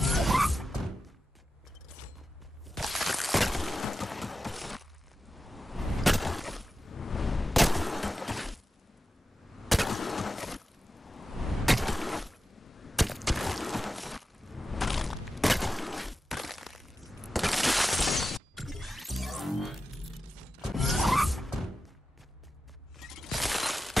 Thanks.